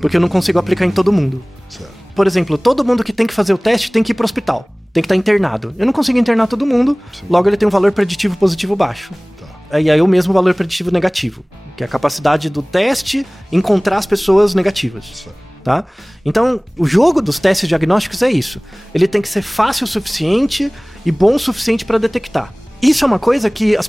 Porque eu não consigo aplicar em todo mundo. Certo. Por exemplo, todo mundo que tem que fazer o teste tem que ir pro hospital. Tem que estar internado. Eu não consigo internar todo mundo, logo ele tem um valor preditivo positivo baixo. Tá. E aí o mesmo valor preditivo negativo, que é a capacidade do teste encontrar as pessoas negativas. Certo. Tá? Então, o jogo dos testes diagnósticos é isso. Ele tem que ser fácil o suficiente e bom o suficiente para detectar. Isso é uma coisa que as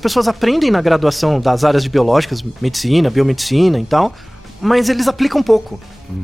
pessoas aprendem na graduação das áreas de biológicas, medicina, biomedicina e tal, mas eles aplicam pouco,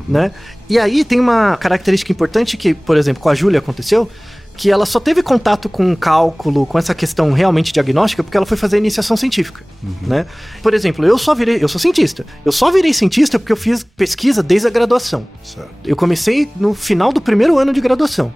né? E aí tem uma característica importante que, por exemplo, com a Júlia aconteceu, que ela só teve contato com cálculo, com essa questão realmente diagnóstica, porque ela foi fazer iniciação científica, né? Por exemplo, eu só virei, eu sou cientista. Eu só virei cientista porque eu fiz pesquisa desde a graduação. Certo. Eu comecei no final do primeiro ano de graduação,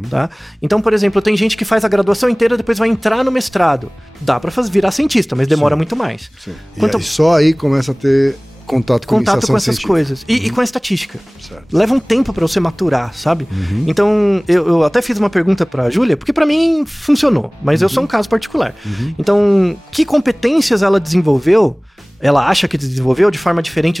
tá? Então, por exemplo, tem gente que faz a graduação inteira depois vai entrar no mestrado. Dá fazer, virar cientista, mas demora muito mais. Sim. Quanto- E aí só aí começa a ter contato com Contato com essas científica. coisas. E, e com a estatística. Certo. Leva um tempo pra você maturar, sabe? Então, eu, eu até fiz uma pergunta pra Júlia, porque pra mim funcionou, mas eu sou um caso particular. Então, que competências ela desenvolveu? Ela acha que desenvolveu de forma diferente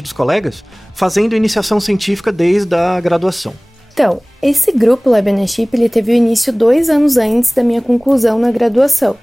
dos colegas, fazendo iniciação científica desde a graduação. Então, esse grupo Leadership ele teve o início dois anos antes da minha conclusão na graduação,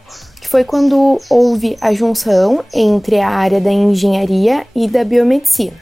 foi quando houve a junção entre a área da engenharia e da biomedicina.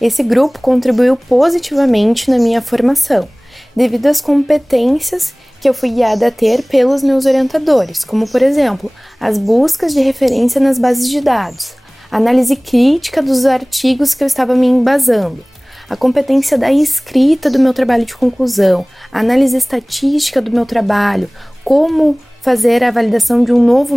Esse grupo contribuiu positivamente na minha formação, devido às competências que eu fui guiada a ter pelos meus orientadores, como por exemplo, as buscas de referência nas bases de dados, análise crítica dos artigos que eu estava me embasando, a competência da escrita do meu trabalho de conclusão, análise estatística do meu trabalho, como fazer a validação de um novo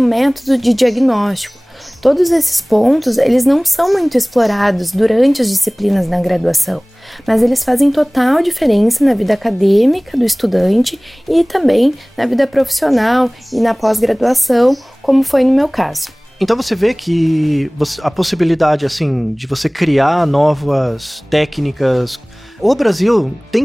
método de diagnóstico. Todos esses pontos, eles não são muito explorados durante as disciplinas na graduação, mas eles fazem total diferença na vida acadêmica do estudante e também na vida profissional e na pós-graduação, como foi no meu caso. Então você vê que você- a possibilidade assim de você criar novas técnicas. O Brasil tem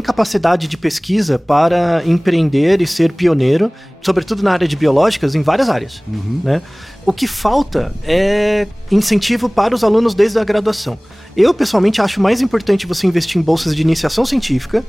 capacidade de pesquisa para empreender e ser pioneiro, sobretudo na área de biológicas, em várias áreas. Né? O que falta é incentivo para os alunos desde a graduação. Eu, pessoalmente, acho mais importante você investir em bolsas de iniciação científica,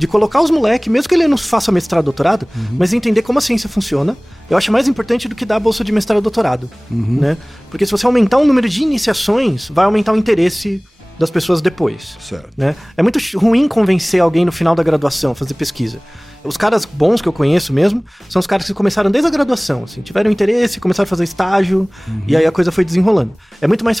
de colocar os moleques, mesmo que ele não faça mestrado doutorado, mas entender como a ciência funciona, eu acho mais importante do que dar a bolsa de mestrado doutorado, né? Porque se você aumentar o número de iniciações, vai aumentar o interesse das pessoas depois, Certo. né? É muito ruim convencer alguém no final da graduação a fazer pesquisa. Os caras bons que eu conheço mesmo são os caras que começaram desde a graduação, assim, tiveram interesse, começaram a fazer estágio, e aí a coisa foi desenrolando. É muito mais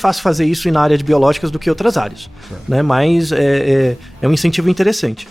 fácil fazer isso na área de biológicas do que outras áreas, né? Mas é, é, é um incentivo interessante.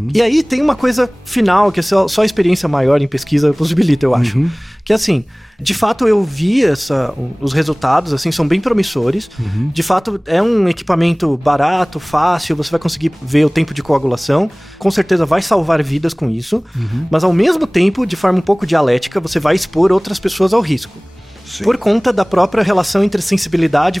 E aí tem uma coisa final, que é só, só a experiência maior em pesquisa possibilita, eu acho. Que assim, de fato eu vi essa, os resultados, assim, são bem promissores. De fato, é um equipamento barato, fácil, você vai conseguir ver o tempo de coagulação. Com certeza vai salvar vidas com isso. Mas ao mesmo tempo, de forma um pouco dialética, você vai expor outras pessoas ao risco. Sim. Por conta da própria relação entre sensibilidade e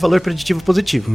valor preditivo positivo.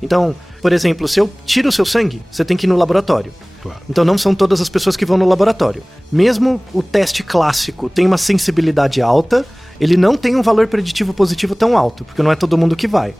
Então, por exemplo, se eu tiro o seu sangue, você tem que ir no laboratório. Claro. Então não são todas as pessoas que vão no laboratório. Mesmo o teste clássico tem uma sensibilidade alta, ele não tem um valor preditivo positivo tão alto, porque não é todo mundo que vai.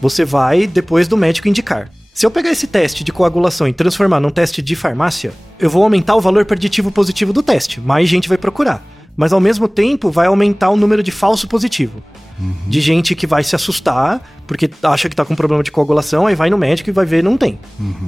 Você vai depois do médico indicar. Se eu pegar esse teste de coagulação e transformar num teste de farmácia, eu vou aumentar o valor preditivo positivo do teste. Mais gente vai procurar. Mas ao mesmo tempo vai aumentar o número de falso positivo. De gente que vai se assustar porque acha que tá com problema de coagulação, aí vai no médico e vai ver não tem,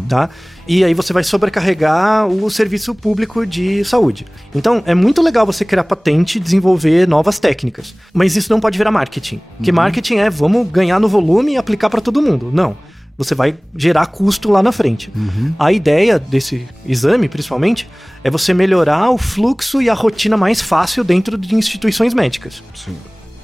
tá? E aí você vai sobrecarregar o serviço público de saúde. Então, é muito legal você criar patente e desenvolver novas técnicas, mas isso não pode virar marketing. Porque marketing é vamos ganhar no volume e aplicar para todo mundo. Não. Você vai gerar custo lá na frente. A ideia desse exame, principalmente, é você melhorar o fluxo e a rotina mais fácil dentro de instituições médicas. Sim.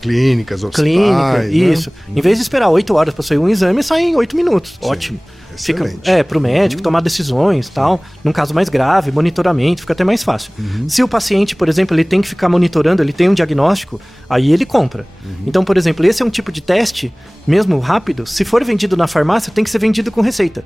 Clínicas, hospitais. Clínica, né? isso. Em vez de esperar 8 horas para sair um exame, sai em 8 minutos. Ótimo. Fica, é, pro médico tomar decisões tal. Num caso mais grave, monitoramento, fica até mais fácil. Se o paciente, por exemplo, ele tem que ficar monitorando, ele tem um diagnóstico, aí ele compra. Então, por exemplo, esse é um tipo de teste, mesmo rápido, se for vendido na farmácia, tem que ser vendido com receita.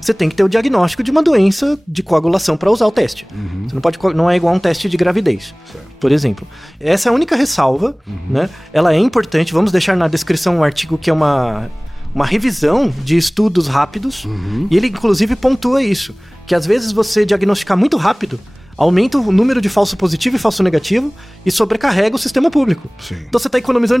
Você tem que ter o diagnóstico de uma doença de coagulação para usar o teste. Você não pode, não é igual a um teste de gravidez, por exemplo. Essa é a única ressalva, né? Ela é importante. Vamos deixar na descrição um artigo que é uma uma revisão de estudos rápidos e ele inclusive pontua isso, que às vezes você diagnosticar muito rápido aumenta o número de falso positivo e falso negativo e sobrecarrega o sistema público. Sim. Então você está economizando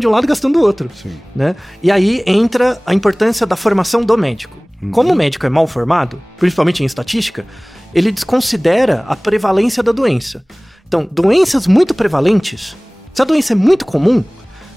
de um lado e gastando do outro. Sim. Né? E aí entra a importância da formação do médico. Como o médico é mal formado, principalmente em estatística, ele desconsidera a prevalência da doença. Então, doenças muito prevalentes, se a doença é muito comum,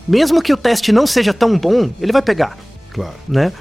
mesmo que o teste não seja tão bom, ele vai pegar Claro. né?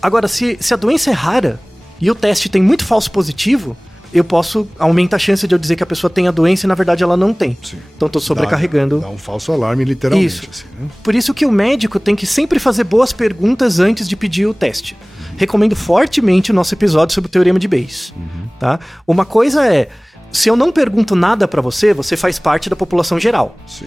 Agora, se, se a doença é rara e o teste tem muito falso positivo, eu posso aumentar a chance de eu dizer que a pessoa tem a doença e na verdade ela não tem. Sim. Então tô sobrecarregando. Dá, dá um falso alarme, literalmente. Isso. Assim, né? Por isso que o médico tem que sempre fazer boas perguntas antes de pedir o teste. Recomendo fortemente o nosso episódio sobre o teorema de Bayes. Tá? Uma coisa é, se eu não pergunto nada pra você, você faz parte da população geral. Sim.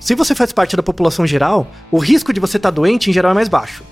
Se você faz parte da população geral, o risco de você estar doente em geral é mais baixo.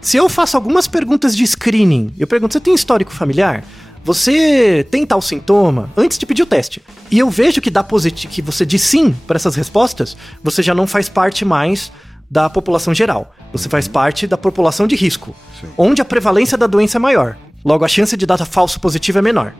Se eu faço algumas perguntas de screening, eu pergunto: você tem histórico familiar? Você tem tal sintoma? Antes de pedir o teste. E eu vejo que dá positivo, que você diz sim para essas respostas, você já não faz parte mais da população geral. Você faz parte da população de risco, Sim. onde a prevalência da doença é maior. Logo, a chance de dar falso positivo é menor.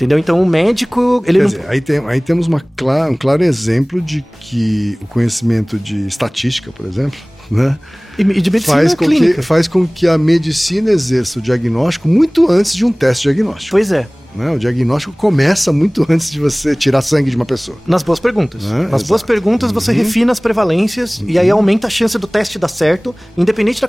Entendeu? Então o médico, ele Quer não. dizer, aí, tem, aí temos uma cla- um claro exemplo de que o conhecimento de estatística, por exemplo, né, E e de medicina faz, com clínica. que, faz com que a medicina exerça o diagnóstico muito antes de um teste diagnóstico. Pois é. Né? O diagnóstico começa muito antes de você tirar sangue de uma pessoa. Nas boas perguntas. É, Nas boas exato. perguntas você refina as prevalências e aí aumenta a chance do teste dar certo, independente da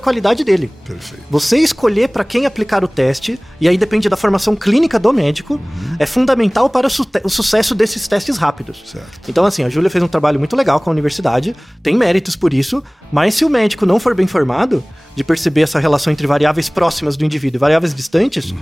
qualidade dele. Perfeito. Você escolher para quem aplicar o teste, e aí depende da formação clínica do médico, é fundamental para o, su- o sucesso desses testes rápidos. Certo. Então, assim, a Júlia fez um trabalho muito legal com a universidade, tem méritos por isso, mas se o médico não for bem formado, de perceber essa relação entre variáveis próximas do indivíduo e variáveis distantes,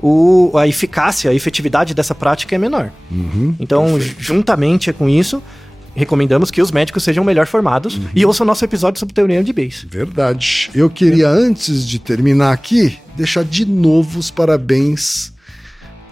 o- a eficácia, a efetividade dessa prática é menor. Então, juntamente com isso, recomendamos que os médicos sejam melhor formados e ouçam nosso episódio sobre teoria de Bayes. Verdade. Eu queria, antes de terminar aqui, deixar de novo os parabéns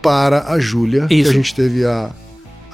para a Júlia, que a gente teve a,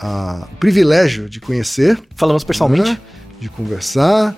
a- o privilégio de conhecer. Falamos pessoalmente. né? De conversar.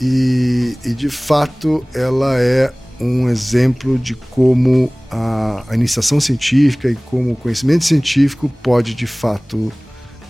E, e, de fato, ela é um exemplo de como a, a iniciação científica e como o conhecimento científico pode, de fato,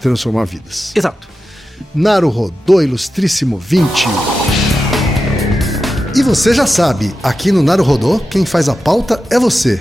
transformar vidas. Exato. Naruhodô Ilustríssimo 20. E você já sabe, aqui no Naruhodô, quem faz a pauta é você.